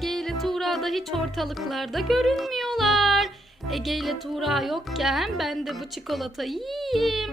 Ege ile Tuğra da hiç ortalıklarda görünmüyorlar. Ege ile Tuğra yokken ben de bu çikolatayı yiyeyim.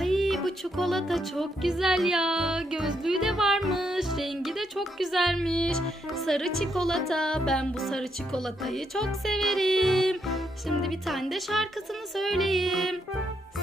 Ay bu çikolata çok güzel ya. Gözlüğü de varmış. Rengi de çok güzelmiş. Sarı çikolata. Ben bu sarı çikolatayı çok severim. Şimdi bir tane de şarkısını söyleyeyim.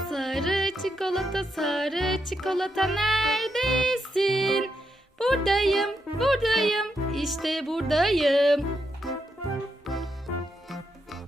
Sarı çikolata, sarı çikolata neredesin? Buradayım, buradayım, işte buradayım.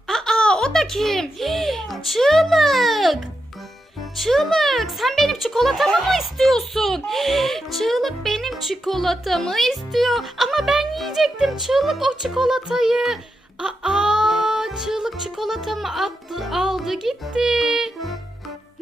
Aa, o da kim? Çığlık. Çığlık, sen benim çikolatamı mı istiyorsun? Çığlık benim çikolatamı istiyor. Ama ben yiyecektim Çığlık o çikolatayı. Aa, Çığlık çikolatamı attı, aldı gitti.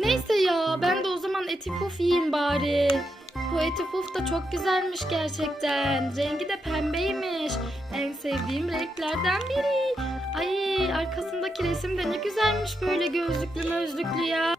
Neyse ya ben de o zaman eti puf yiyeyim bari. Bu eti puf da çok güzelmiş gerçekten. Rengi de pembeymiş. En sevdiğim renklerden biri. Ay arkasındaki resim de ne güzelmiş böyle gözlüklü mözlüklü ya.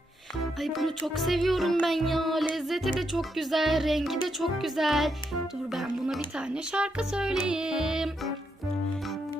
Ay bunu çok seviyorum ben ya. Lezzeti de çok güzel, rengi de çok güzel. Dur ben buna bir tane şarkı söyleyeyim.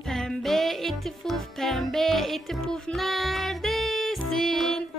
Pembe eti puf, pembe eti puf neredesin?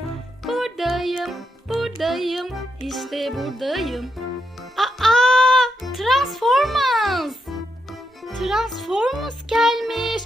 Buradayım, işte buradayım. Aa, Transformers. Transformers gelmiş.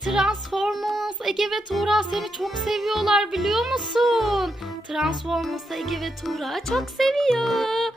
Transformers, Ege ve Tuğra seni çok seviyorlar biliyor musun? Transformers, Ege ve Tuğra çok seviyor.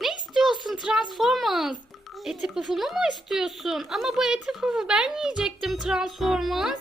Ne istiyorsun Transformers? Eti pufumu mu istiyorsun? Ama bu eti pufu ben yiyecektim Transformers.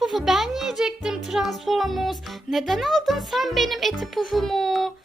Pufu ben yiyecektim Transformers. Neden aldın sen benim eti pufumu?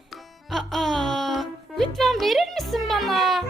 Aa lütfen verir misin bana?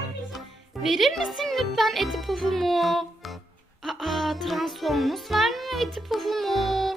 Verir misin lütfen eti pufumu? Aa Transformers vermiyor eti pufumu.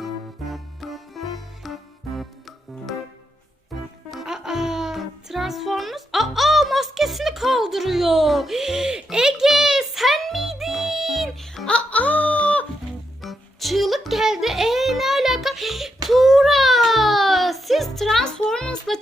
Aa Transformers. Aa maskesini kaldırıyor.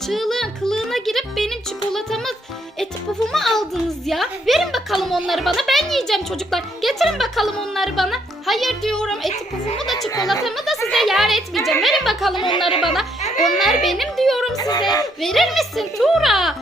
Çığlığın kılığına girip benim çikolatamı eti pufumu aldınız ya. Verin bakalım onları bana. Ben yiyeceğim çocuklar. Getirin bakalım onları bana. Hayır diyorum eti pufumu da çikolatamı da size yar etmeyeceğim. Verin bakalım onları bana. Onlar benim diyorum size. Verir misin Tuğra?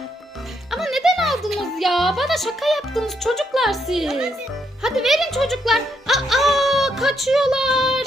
Ama neden aldınız ya? Bana şaka yaptınız çocuklar siz. Hadi verin çocuklar. Aa kaçıyorlar.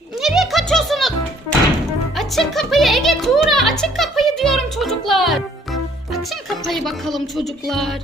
Nereye kaçıyorsunuz? Açın kapıyı Ege Tuğra. Açın kapıyı diyorum çocuklar. Açın kapıyı bakalım çocuklar.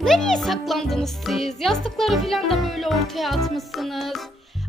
Nereye saklandınız siz? Yastıkları falan da böyle ortaya atmışsınız.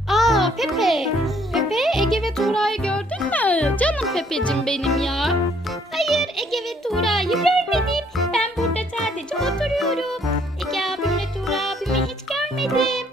Aa Pepe. Pepe Ege ve Tuğra'yı gördün mü? Canım Pepecim benim ya. Hayır Ege ve Tuğra'yı görmedim. Ben burada sadece oturuyorum. Ege abimle Tuğra abimi hiç görmedim.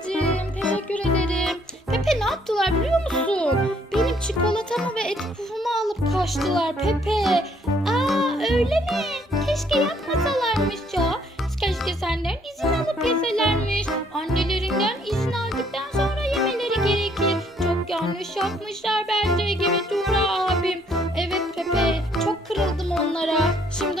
Çikolatamı ve et pufumu alıp kaçtılar Pepe. Aa öyle mi? Keşke yapmasalarmış ya. Keşke senden izin alıp yeselermiş. Annelerinden izin aldıktan sonra yemeleri gerekir. Çok yanlış yapmışlar bence Ege ve Tuğra abim. Evet Pepe çok kırıldım onlara. Şimdi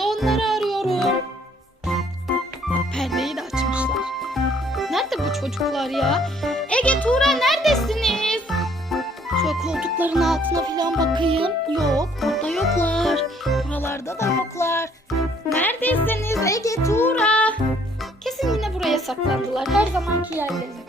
bakayım. Yok burada yoklar. Buralarda da yoklar. Neredesiniz Ege Tuğra? Kesin yine buraya saklandılar. Her zamanki yerlerine.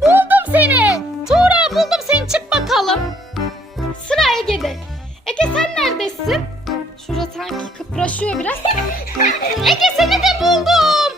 Buldum seni. Tuğra buldum seni. Çık bakalım. Sıra Ege'de. Ege sen neredesin? Şurada sanki kıpraşıyor biraz. Ege seni de buldum.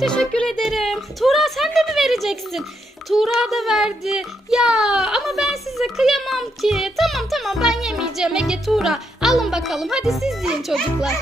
Teşekkür ederim. Tuğra sen de mi vereceksin? Tuğra da verdi. Ya ama ben size kıyamam ki. Tamam tamam ben yemeyeceğim Ege Tuğra. Alın bakalım hadi siz yiyin çocuklar.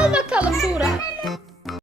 Al bakalım Tuğra.